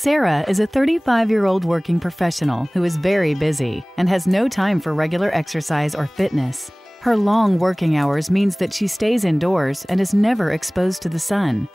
Sarah is a 35 year old working professional who is very busy and has no time for regular exercise or fitness. Her long working hours means that she stays indoors and is never exposed to the sun.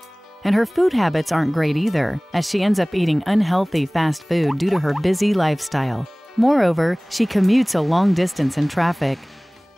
And her food habits aren't great either, as she ends up eating unhealthy fast food due to her busy lifestyle. Moreover, she commutes a long distance in traffic.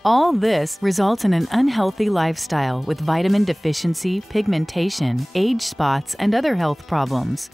All this results in an unhealthy lifestyle with vitamin deficiency, pigmentation, age spots, and other health problems.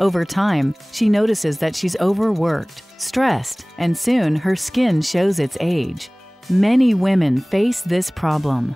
Over time, she notices that she's overworked, stressed, and soon her skin shows its age. Many women face this problem.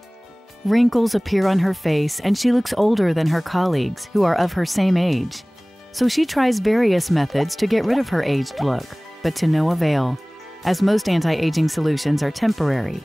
Wrinkles appear on her face, and she looks older than her colleagues who are of her same age. So she tries various methods to get rid of her aged look, but to no avail, as most anti aging solutions are temporary.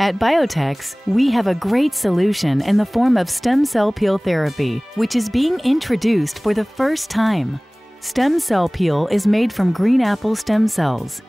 At Biotex, we have a great solution in the form of stem cell peel therapy, which is being introduced for the first time. Stem cell peel is made from green apple stem cells.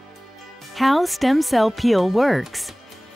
How stem cell peel works.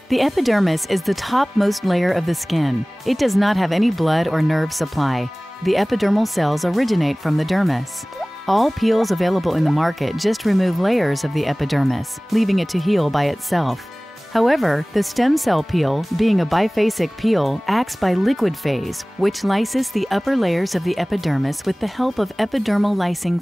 The epidermis is the topmost layer of the skin. It does not have any blood or nerve supply. The epidermal cells originate from the dermis. All peels available in the market just remove layers of the epidermis, leaving it to heal by itself. However, the stem cell peel, being a biphasic peel, acts by liquid phase, which lyses the upper layers of the epidermis with the help of epidermal lysing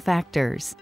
factors.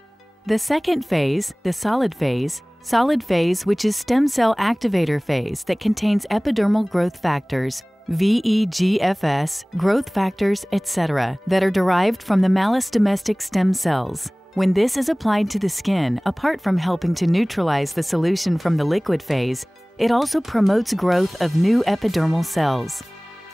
The second phase, the solid phase, solid phase, which is stem cell activator phase that contains epidermal growth factors, VEGFS, growth factors, etc., that are derived from the Malus domestica stem cells. When this is applied to the skin, apart from helping to neutralize the solution from the liquid phase, it also promotes growth of new epidermal cells.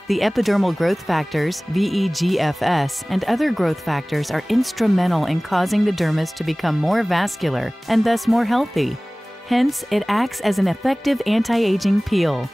The epidermal growth factors, VEGFS, and other growth factors are instrumental in causing the dermis to become more vascular and thus more healthy. Hence, it acts as an effective anti aging peel.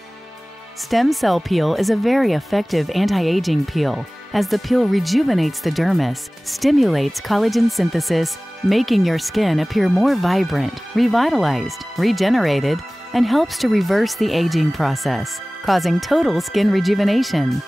Stem cell peel is a very effective anti aging peel, as the peel rejuvenates the dermis, stimulates collagen synthesis, making your skin appear more vibrant, revitalized, regenerated, and helps to reverse the aging process, causing total skin rejuvenation.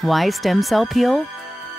Why stem cell peel?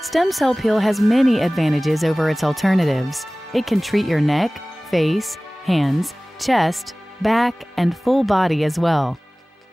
Stem cell peel has many advantages over its alternatives. It can treat your neck, face, hands, chest, back, and full body as well.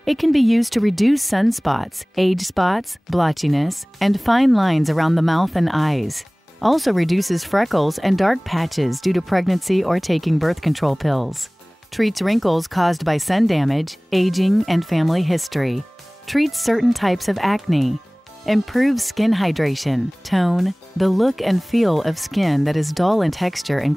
It can be used to reduce sunspots, age spots, blotchiness, and fine lines around the mouth and eyes. Also reduces freckles and dark patches due to pregnancy or taking birth control pills treats wrinkles caused by sun damage, aging, and family history, treats certain types of acne, improves skin hydration, tone, the look and feel of skin that is dull in texture and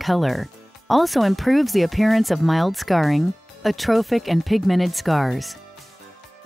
color, also improves the appearance of mild scarring, atrophic and pigmented scars.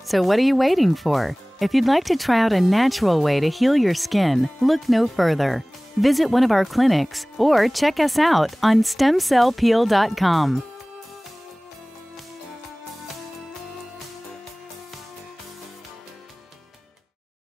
So, what are you waiting for? If you'd like to try out a natural way to heal your skin, look no further. Visit one of our clinics or check us out on stemcellpeel.com.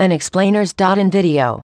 an Explainers.in video.